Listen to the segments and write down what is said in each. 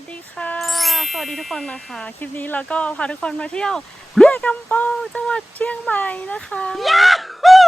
วัสดีค่ะ สวัสดีทุกคนนะคะ คลิปนี้เราก็พาทุกคนมาเที่ยวแม่กำปองจังหวัดเชียงใหม่นะคะยาฮู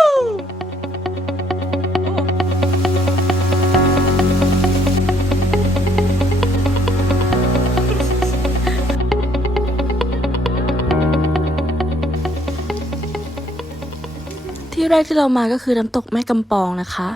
ที่แรกที่เรามาก็คือน้ำตกแม่กำปองนะคะ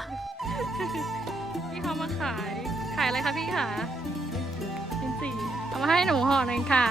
เอามาให้หนูห่อหนึ่งค่ะ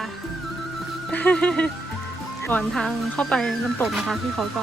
ก่อนทางเข้าไปน้ำตกนะคะพี่เขาก็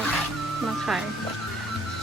มาขาย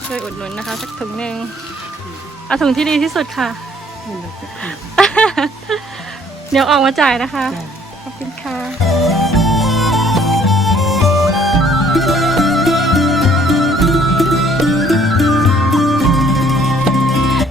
ช่วยอุดหนุนนะคะ สักถุงหนึ่งเอาถุงที่ดีที่สุดค่ะ เดี๋ยวออกมาจ่ายนะคะ ขอบคุณค่ะ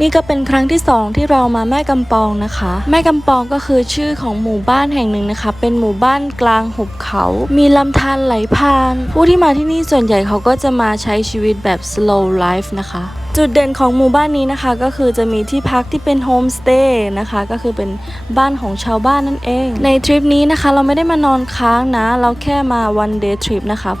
นี่ก็เป็นครั้งที่สองที่เรามาแม่กำปองนะคะ แม่กำปองก็คือชื่อของหมู่บ้านแห่งหนึ่งนะคะ เป็นหมู่บ้านกลางหุบเขา มีลำธารไหลผ่าน ผู้ที่มาที่นี่ส่วนใหญ่เขาก็จะมาใช้ชีวิตแบบ slow life นะคะ จุดเด่นของหมู่บ้านนี้นะคะก็คือจะมีที่พักที่เป็นโฮมสเตย์นะคะก็คือเป็นบ้านของชาวบ้านนั่นเอง ในทริปนี้นะคะเราไม่ได้มานอนค้างนะ เราแค่มา one day trip นะคะ เพ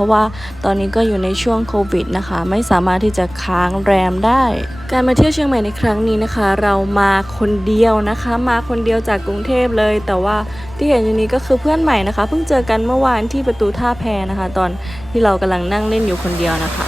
ราะว่าตอนนี้ก็อยู่ในช่วงโควิดนะคะ ไม่สามารถที่จะค้างแรมได้ การมาเที่ยวเชียงใหม่ในครั้งนี้นะคะ เรามาคนเดียวนะคะ มาคนเดียวจากกรุงเทพเลย แต่ว่าที่เห็นอยู่นี้ก็คือเพื่อนใหม่นะคะเพิ่งเจอกันเมื่อวานที่ประตูท่าแพนะคะ ตอนที่เรากำลังนั่งเล่นอยู่คนเดียวนะคะ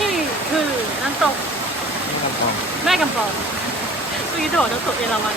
นี่คือน้ำตก แม่กำปองสุกิโดดน้ำตกเอราวัณ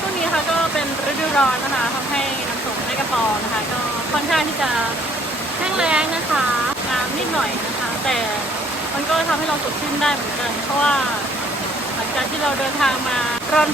ช่วงนี้นะคะก็เป็นฤดูร้อนนะคะทำให้น้ำตกแม่กำปองนะคะ ก็ค่อนข้างที่จะแห้งแล้งนะคะน้ำนิดหน่อยนะคะ แต่มันก็ทำให้เราสดชื่นได้เหมือนกัน เพราะว่าหลังจากที่เราเดินทางมา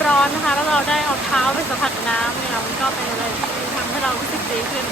ร้อนๆนะคะ แล้วเราได้เอาเท้าไปสัมผัสน้ำเนี่ยมันก็เป็นอะไรที่ทำให้เรารู้สึกดีขึ้น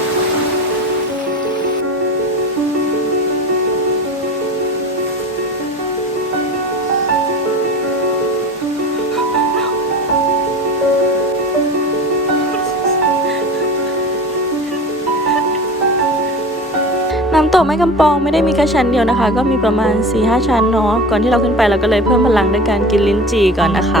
น้ำตกแม่กำปองไม่ได้มีแค่ชั้นเดียวนะคะ ก็มีประมาณ4ีหชั้นเนาะก่อนที่เราขึ้นไปเราก็เลยเพิ่มพลังด้วยการกินลิ้นจี่ก่อนนะคะ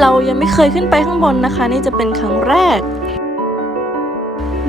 เรายังไม่เคยขึ้นไปข้างบนนะคะ นี่จะเป็นครั้งแรก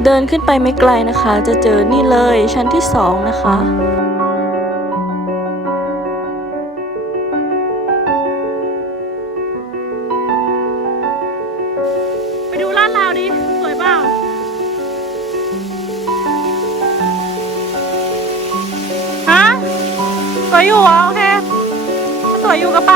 เดินขึ้นไปไม่ไกลนะคะ จะเจอนี่เลยชั้นที่สองนะคะ อยู่เหรอโอเคถ้าสวยอยู่ก็ไป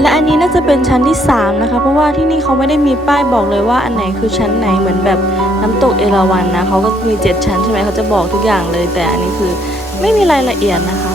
และอันนี้น่าจะเป็นชั้นที่ 3 นะคะ เพราะว่าที่นี่เขาไม่ได้มีป้ายบอกเลยว่าอันไหนคือชั้นไหนเหมือนแบบน้ำตกเอราวัณนะเขาก็มี 7 ชั้นใช่ไหมเขาจะบอกทุกอย่างเลย แต่อันนี้คือไม่มีรายละเอียดนะคะ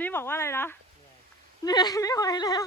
นนี้บอกว่าอะไรนะเหนื่อยไม่ไหวแล้ว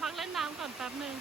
พักเล่นน้ำก่อนแป๊บหนึ่ง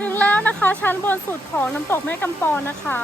ถึงแล้วนะคะ ชั้นบนสุดของน้ำตกแม่กำปอนนะคะ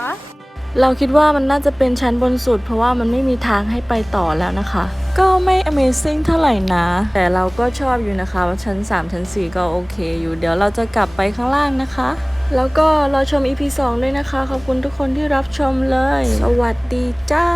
เราคิดว่ามันน่าจะเป็นชั้นบนสุด เพราะว่ามันไม่มีทางให้ไปต่อแล้วนะคะ ก็ไม่ Amazing เท่าไหร่นะ แต่เราก็ชอบอยู่นะคะว่าชั้น 3 ชั้น 4 ก็โอเคอยู่ เดี๋ยวเราจะกลับไปข้างล่างนะคะ แล้วก็รอชม EP 2 ด้วยนะคะ ขอบคุณทุกคนที่รับชมเลย สวัสดีเจ้า